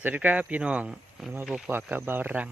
สวัสดีครับพี่น้องมาพบกับบารัง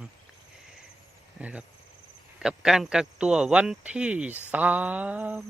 นะครับกับการกักตัววันที่สาม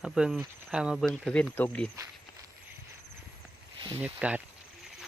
มาเบิงพามาเบิงตะเวนตกดินบรรยากาศ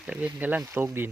ตะเวนกำลังตกดิน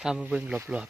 พามาเบิงรอบ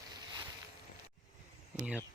ๆนี่ครับ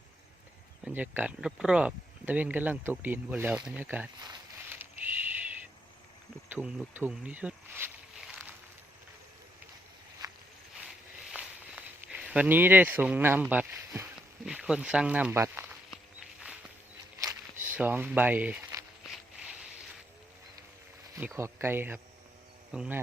รรยากาศรอบๆตะเวนกำลังตกดินหมดแล้วบรรยากาศ ลูกทุ่งลูกทุ่งที่สุด วันนี้ได้ส่งนามบัตร คนสั่งนามบัตรสองใบ มีขอไก่ครับ ตรงหน้า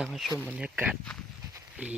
ามาชมบรรยากาศดี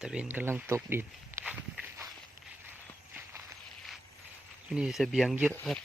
ตะเวนกำลังตกดินนี่เสบียงเยอะครับ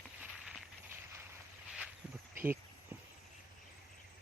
บักพริก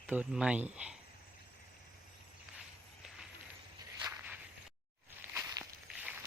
ต้นไม้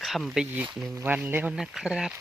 คำไปอีกหนึ่งวันแล้วนะครับ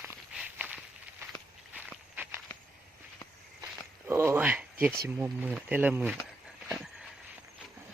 โอ้ยเจ็ดสิบโมงมือแต่ละมือ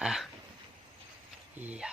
อะ อีย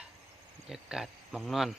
บรรยากาศหมองนอน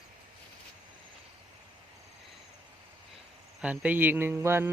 ผ่านไปอีกหนึ่งวัน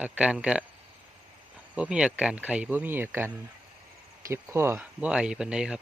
อาการกะบ่มีอาการไข้บ่มีอาการเก็บข้อบ่ไอปานใดครับ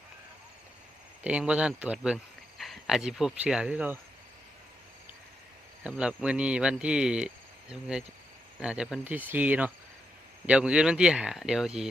แต่ยังบ่ทันตรวจเบิ่งอาจสิพบเชื้อคือเขาสำหรับมื้อนี้วันที่สงสัยน่าจจะวันที่สี่เนาะเดี๋ยวมื้ออื่นวันที่ห้าเดี๋ยวสิ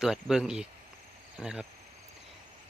ตรวจเบิ่งอีก นะครับ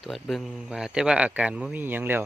ตรวจเบิ่งว่าแต่ว่าอาการไม่มีหยังแล้ว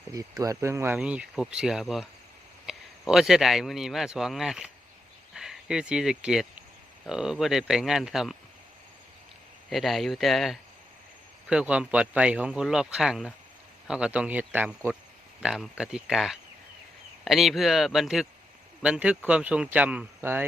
ก็สิตรวจเบิ่งว่ามีพบเชื้อบ่โอ้เสียดายมื้อนี้มาสองงานอยู่ศรีสะเกษเออบ่ได้ไปงานทำเสียดายอยู่แต่เพื่อความปลอดภัยของคนรอบข้างเนาะเฮาก็ต้องเฮ็ดตามกฎตามกติกา อันนี้เพื่อบันทึกบันทึกความทรงจำไว้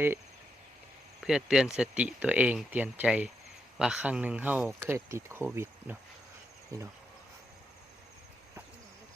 เพื่อเตือนสติตัวเองเตือนใจ ว่าครั้งหนึ่งเฮาเคยติดโควิดเนาะพี่น้อง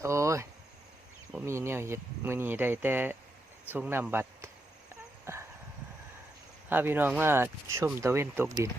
โอ้ยบ่มีแนวเฮ็ดมื้อนี้ได้แต่ส่งน้ำบัตรพาพี่น้องมาชมตะเวนตกดิน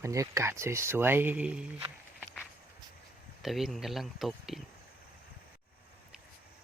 บรรยากาศสวยๆตะเวนกำลังตกดิน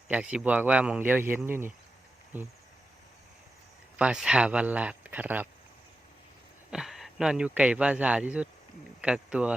อยากสิบอกว่ามองเดียวเห็นอยู่นี่นี่ปราสาทบรรลาดครับ นอนอยู่ไก่ปราสาทที่สุดกักตัว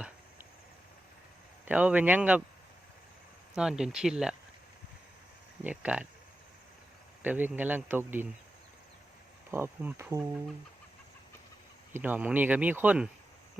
แต่ว่าเป็นยังกับนอนจนชินแล้วบรรยากาศตะเวนกำลังตกดิน พอพุ่มพูพี่นองหมองนี้ก็มีคน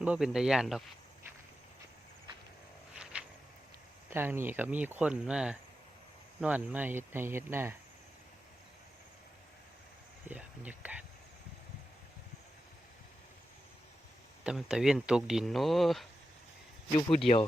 บ่เป็นตาย่านดอก ทางนี้ก็มีคนมานอนมาเฮ็ดในเฮ็ดหน้าเดี๋ยวบรรยากาศ แต่มันตะเวนตกดินโอ้อยู่ผู้เดียว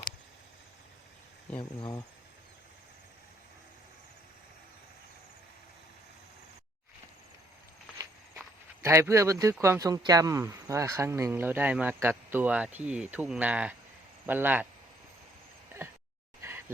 เงียเงาถ่ายเพื่อบันทึกความทรงจำว่าครั้งหนึ่งเราได้มากักตัวที่ทุ่งนาบรรลาด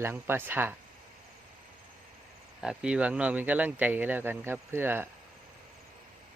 หลังปราสาทหากพี่หวังนอยเป็นกำลังใจกันแล้วกันครับ เพื่อ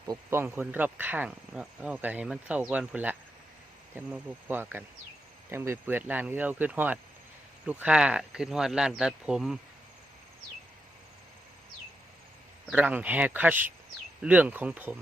ปกป้องคนรอบข้างเนาะเอาก็ให้มันเศร้าก่อนพุ่นละ จังมาพบพอกันจังไปเปิดร้านคือเอาขึ้นฮอด ลูกค้าขึ้นฮอดร้านตัดผม รังแฮคัชเรื่องของผม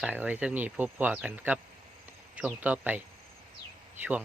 ฝากไว้สักนี้พบพอกันกับ ช่วงต่อไป ช่วง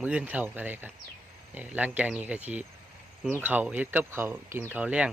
มื้ออื่นเช้าก็ได้กันเอ่อหลังจากนี้ก็สิหุงเขาเฮ็ดกับเขากินเขาวแล้ง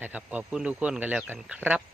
นะครับขอบคุณทุกคนกันแล้วกันครับ